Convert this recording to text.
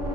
あ!